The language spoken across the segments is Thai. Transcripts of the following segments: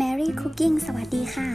Mary Cooking สวัสดีค่ะ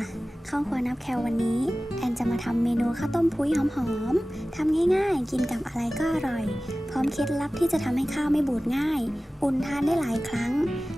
ข้าวครัวนับแคลวันนี้ แอนจะมาทำเมนูข้าวต้มพุ้ยหอมๆทำง่ายๆ กินกับอะไรก็อร่อย พร้อมเคล็ดลับที่จะทำให้ข้าวไม่บูดง่าย อุ่นทานได้หลายครั้ง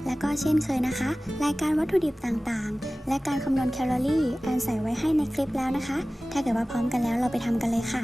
และก็เช่นเคยนะคะ รายการวัตถุดิบต่างๆ และการคำนวณแคลอรี่ แอนใส่ไว้ให้ในคลิปแล้วนะคะ ถ้าเกิดว่าพร้อมกันแล้วเราไปทำกันเลยค่ะ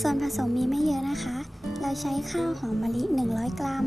ส่วนผสมมีไม่เยอะนะคะ เราใช้ข้าวหอมมะลิ 100 กรัม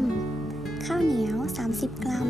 ข้าวเหนียว 30 กรัม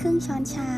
ครึ่งช้อนชา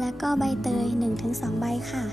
และก็ใบเตย 1-2 ใบค่ะ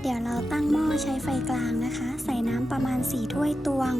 เดี๋ยวเราตั้งหม้อใช้ไฟกลางนะคะ ใส่น้ำประมาณ 4 ถ้วยตวง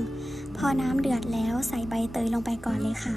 พอน้ำเดือดแล้วใส่ใบเตยลงไปก่อนเลยค่ะ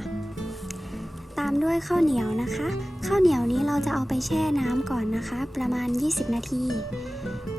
ตามด้วยข้าวเหนียวนะคะ ข้าวเหนียวนี้เราจะเอาไปแช่น้ำก่อนนะคะ ประมาณ 20 นาที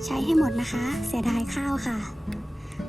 ใช้ให้หมดนะคะ เสียดายข้าวค่ะ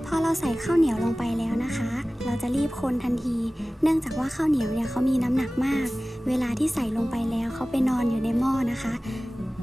พอเราใส่ข้าวเหนียวลงไปแล้วนะคะ เราจะรีบคนทันที เนื่องจากว่าข้าวเหนียวเนี่ยเขามีน้ำหนักมาก เวลาที่ใส่ลงไปแล้วเขาไปนอนอยู่ในหม้อนะคะ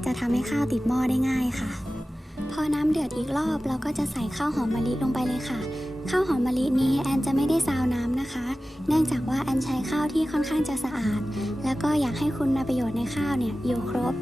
จะทำให้ข้าวติดหม้อได้ง่ายค่ะ พอน้ำเดือดอีกรอบเราก็จะใส่ข้าวหอมมะลิลงไปเลยค่ะข้าวหอมมะลินี้แอนจะไม่ได้ซาวน้ำนะคะ เนื่องจากว่าแอนใช้ข้าวที่ค่อนข้างจะสะอาด แล้วก็อยากให้คุณประโยชน์ในข้าวเนี่ยอยู่ครบ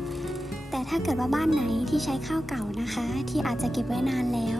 ถ้าเกิดว่าบ้านไหนที่ใช้ข้าวเก่านะคะ ที่อาจจะเก็บไว้นานแล้ว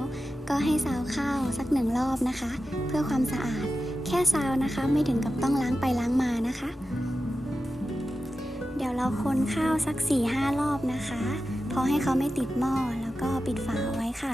ก็ให้ซาวข้าวสักหนึ่งรอบนะคะ เพื่อความสะอาด แค่ซาวนะคะ ไม่ถึงกับต้องล้างไปล้างมานะคะ เดี๋ยวเราคนข้าวสัก4-5รอบนะคะพอให้เขาไม่ติดหม้อแล้วก็ปิดฝาเอาไว้ค่ะ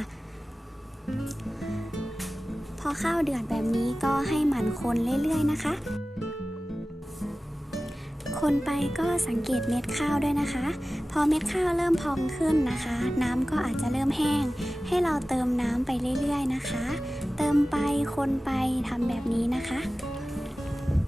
พอข้าวเดือดแบบนี้ก็ให้หมั่นคนเรื่อยๆนะคะ คนไปก็สังเกตเม็ดข้าวด้วยนะคะ พอเม็ดข้าวเริ่มพองขึ้นนะคะ น้ำก็อาจจะเริ่มแห้ง ให้เราเติมน้ำไปเรื่อยๆนะคะ เติมไปคนไปทำแบบนี้นะคะ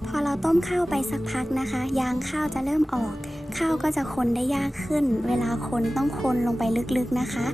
พอเราต้มข้าวไปสักพักนะคะ ยางข้าวจะเริ่มออก ข้าวก็จะคนได้ยากขึ้น เวลาคนต้องคนลงไปลึกๆนะคะ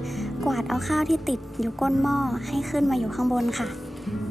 กวาดเอาข้าวที่ติดอยู่ก้นหม้อให้ขึ้นมาอยู่ข้างบนค่ะ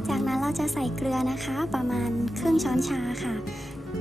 จากนั้นเราจะใส่เกลือนะคะ ประมาณครึ่งช้อนชาค่ะ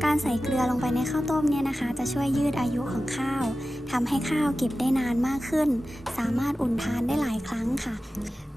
การใส่เกลือลงไปในข้าวต้มเนี่ยนะคะ จะช่วยยืดอายุของข้าวทำให้ข้าวเก็บได้นานมากขึ้น สามารถอุ่นทานได้หลายครั้งค่ะ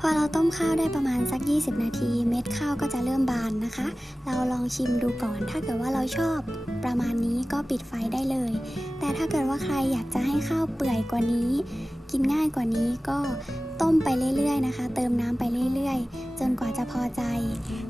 พอเราต้มข้าวได้ประมาณสัก 20 นาที เม็ดข้าวก็จะเริ่มบานนะคะ เราลองชิมดูก่อน ถ้าเกิดว่าเราชอบประมาณนี้ก็ปิดไฟได้เลย แต่ถ้าเกิดว่าใครอยากจะให้ข้าวเปื่อยกว่านี้ กินง่ายกว่านี้ก็ต้มไปเรื่อยๆนะคะ เติมน้ำไปเรื่อยๆ จนกว่าจะพอใจ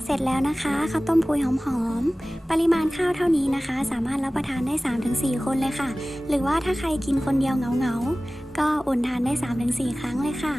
เสร็จแล้วนะคะข้าวต้มพุยหอมๆ ปริมาณข้าวเท่านี้นะคะ สามารถรับประทานได้ 3-4 คนเลยค่ะ หรือว่าถ้าใครกินคนเดียวเหงาๆ ก็อุ่นทานได้ 3-4 ครั้งเลยค่ะ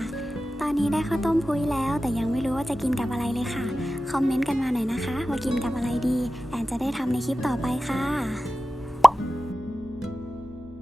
ตอนนี้ได้ข้าวต้มพุ้ยแล้วแต่ยังไม่รู้ว่าจะกินกับอะไรเลยค่ะ คอมเมนต์กันมาหน่อยนะคะ ว่ากินกับอะไรดีแอนจะได้ทำในคลิปต่อไปค่ะ